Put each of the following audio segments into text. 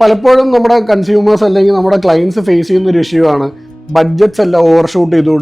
പലപ്പോഴും നമ്മുടെ കൺസ്യൂമേഴ്സ് അല്ലെങ്കിൽ നമ്മുടെ ക്ലയൻസ് ഫേസ് ചെയ്യുന്ന ഒരു ഇഷ്യൂ ആണ്. ബഡ്ജറ്റ്സ് എല്ലാം ഓവർഷൂട്ട് ചെയ്തു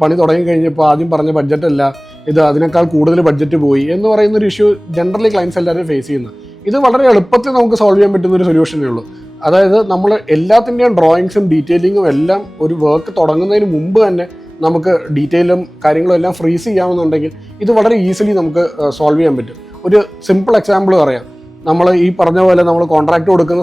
പണി തുടങ്ങി കഴിഞ്ഞപ്പോൾ ആദ്യം പറഞ്ഞ ബഡ്ജറ്റ് അല്ല ഇത് അതിനേക്കാൾ കൂടുതൽ ബഡ്ജറ്റ് പോയി എന്ന് പറയുന്ന ഒരു ഇഷ്യൂ ജനറലി ക്ലയൻസ് എല്ലാവരും ഫേസ് ചെയ്യുന്നത് ഇത് വളരെ എളുപ്പത്തിൽ നമുക്ക് സോൾവ് ചെയ്യാൻ പറ്റുന്ന ഒരു സൊല്യൂഷനേ ഉള്ളൂ. അതായത് നമ്മൾ എല്ലാത്തിന്റെയും ഡ്രോയിങ്സും ഡീറ്റെയിലിങ്ങും എല്ലാം ഒരു വർക്ക് തുടങ്ങുന്നതിന് മുമ്പ് തന്നെ നമുക്ക് ഡീറ്റെയിലും കാര്യങ്ങളും എല്ലാം ഫ്രീസ് ചെയ്യാമെന്നുണ്ടെങ്കിൽ ഇത് വളരെ ഈസിലി നമുക്ക് സോൾവ് ചെയ്യാൻ പറ്റും. ഒരു സിമ്പിൾ എക്സാമ്പിൾ പറയാം. നമ്മൾ ഈ പറഞ്ഞ പോലെ നമ്മൾ കോൺട്രാക്ട് കൊടുക്കുന്ന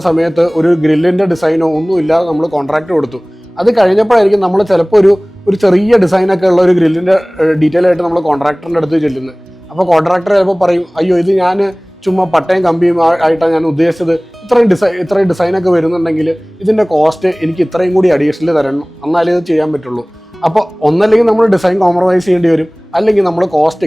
സമയത്ത് ഒരു ഗ്രില്ലിന്റെ ഡിസൈനോ ഒന്നും ഇല്ലാതെ നമ്മൾ കോൺട്രാക്ട് കൊടുത്തു. അത് കഴിഞ്ഞപ്പോഴായിരിക്കും നമ്മൾ ചിലപ്പോൾ ഒരു ഒരു ചെറിയ ഡിസൈനൊക്കെ ഉള്ള ഒരു ഗ്രില്ലിന്റെ ഡീറ്റെയിൽ ആയിട്ട് നമ്മൾ കോൺട്രാക്ടറിന്റെ അടുത്ത് ചെല്ലുന്നത്. അപ്പോൾ കോൺട്രാക്ടർ ചിലപ്പോൾ പറയും അയ്യോ ഇത് ഞാൻ ചുമ്മാ പട്ടയും കമ്പിയും ആയിട്ടാണ് ഞാൻ ഉദ്ദേശിച്ചത്. ഇത്രയും ഡിസൈൻ ഇത്രയും ഡിസൈനൊക്കെ വരുന്നുണ്ടെങ്കിൽ ഇതിന്റെ കോസ്റ്റ് എനിക്ക് ഇത്രയും കൂടി അഡീഷണൽ തരണം. എന്നാലേ ഇത് ചെയ്യാൻ പറ്റുള്ളൂ. അപ്പോൾ ഒന്നല്ലെങ്കിൽ നമ്മൾ ഡിസൈൻ കോംപ്രമൈസ് ചെയ്യേണ്ടി വരും. അല്ലെങ്കിൽ നമ്മൾ കോസ്റ്റ്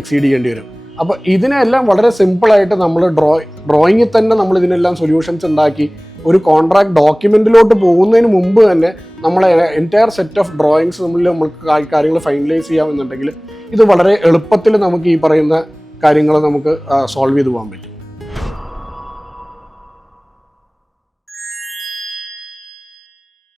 എക്സീഡ് ചെയ്യേണ്ടി വരും. അപ്പോൾ ഇതിനെല്ലാം വളരെ സിമ്പിളായിട്ട് നമ്മൾ ഡ്രോ ഡ്രോയിങ്ങിൽ തന്നെ നമ്മൾ ഇതിനെല്ലാം സൊല്യൂഷൻസ് ഉണ്ടാക്കി ഒരു കോൺട്രാക്ട് ഡോക്യുമെന്റിലോട്ട് പോകുന്നതിന് മുമ്പ് തന്നെ നമ്മളെ എന്റയർ സെറ്റ് ഓഫ് ഡ്രോയിങ്സ് നമ്മൾ നമുക്ക് കാര്യങ്ങൾ ഫൈനലൈസ് ചെയ്യാമെന്നുണ്ടെങ്കിൽ ഇത് വളരെ എളുപ്പത്തിൽ നമുക്ക് ഈ പറയുന്ന കാര്യങ്ങൾ നമുക്ക് സോൾവ് ചെയ്ത് പോകാൻ പറ്റും.